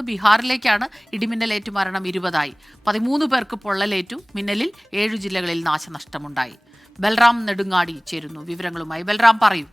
ബീഹാറിലേക്കാണ് ഇടിമിന്നലേറ്റ് മരണം ഇരുപതായി. പതിമൂന്ന് പേർക്ക് പൊള്ളലേറ്റു മിന്നലിൽ ഏഴു ജില്ലകളിൽ നാശനഷ്ടമുണ്ടായി. ബൽറാം നെടുങ്ങാടി ചേരുന്നു വിവരങ്ങളുമായി. ബൽറാം പറയൂ.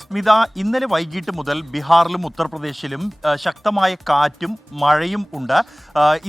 സ്മിത ഇന്നലെ വൈകിട്ട് മുതൽ ബീഹാറിലും ഉത്തർപ്രദേശിലും ശക്തമായ കാറ്റും മഴയും ഉണ്ട്.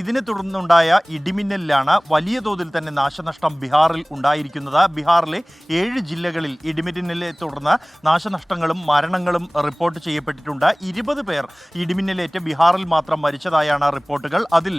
ഇതിനെ തുടർന്നുണ്ടായ ഇടിമിന്നലിലാണ് വലിയ തോതിൽ തന്നെ നാശനഷ്ടം ബീഹാറിൽ ഉണ്ടായിരിക്കുന്നത്. ബീഹാറിലെ ഏഴ് ജില്ലകളിൽ ഇടിമിന്നലിനെ തുടർന്ന് നാശനഷ്ടങ്ങളും മരണങ്ങളും റിപ്പോർട്ട് ചെയ്യപ്പെട്ടിട്ടുണ്ട്. ഇരുപത് പേർ ഇടിമിന്നലേറ്റ് ബീഹാറിൽ മാത്രം മരിച്ചതായാണ് റിപ്പോർട്ടുകൾ. അതിൽ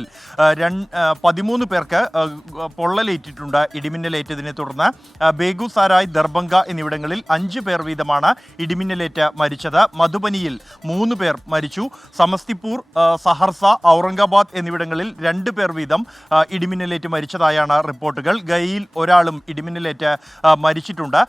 പതിമൂന്ന് പേർക്ക് പൊള്ളലേറ്റിട്ടുണ്ട് ഇടിമിന്നലേറ്റതിനെ തുടർന്ന്. ബേഗുസാരായ് ദർഭംഗ എന്നിവിടങ്ങളിൽ അഞ്ച് പേർ വീതമാണ് ഇടിമിന്നലേറ്റ് മരിച്ചത് മധുബനിയിൽ മൂന്ന് പേർ മരിച്ചു. സമസ്തിപൂർ സഹർസ ഔറംഗാബാദ് എന്നിവിടങ്ങളിൽ രണ്ട് പേർ വീതം ഇടിമിന്നലേറ്റ് മരിച്ചതായാണ് റിപ്പോർട്ടുകൾ. ഗയയിൽ ഒരാളും ഇടിമിന്നലേറ്റ് മരിച്ചിട്ടുണ്ട്.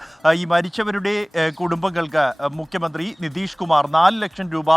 ഈ മരിച്ചവരുടെ കുടുംബങ്ങൾക്ക് മുഖ്യമന്ത്രി നിതീഷ് കുമാർ നാല് ലക്ഷം രൂപ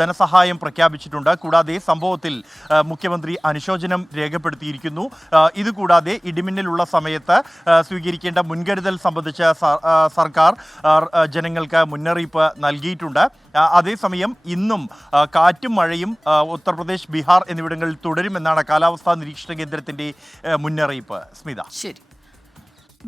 ധനസഹായം പ്രഖ്യാപിച്ചിട്ടുണ്ട്. കൂടാതെ സംഭവത്തിൽ മുഖ്യമന്ത്രി അനുശോചനം രേഖപ്പെടുത്തിയിരിക്കുന്നു. ഇതുകൂടാതെ ഇടിമിന്നലുള്ള സമയത്ത് സ്വീകരിക്കേണ്ട മുൻകരുതൽ സംബന്ധിച്ച് സർക്കാർ ജനങ്ങൾക്ക് മുന്നറിയിപ്പ് നൽകിയിട്ടുണ്ട്. അതേസമയം ഇന്നും കാറ്റും മഴയും ഉത്തർപ്രദേശ് ബീഹാർ എന്നിവിടങ്ങളിൽ തുടരുമെന്നാണ് കാലാവസ്ഥാ നിരീക്ഷണ കേന്ദ്രത്തിന്റെ മുന്നറിയിപ്പ്. സ്മിത. ശരി.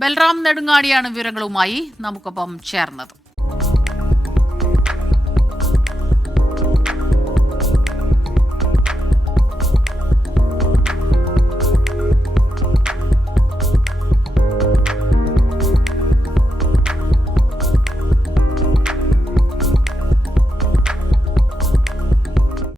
ബൽറാം നെടുങ്ങാടിയാണ് വിവരങ്ങളുമായി നമുക്കൊപ്പം ചേർന്നത്.